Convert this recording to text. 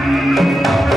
Música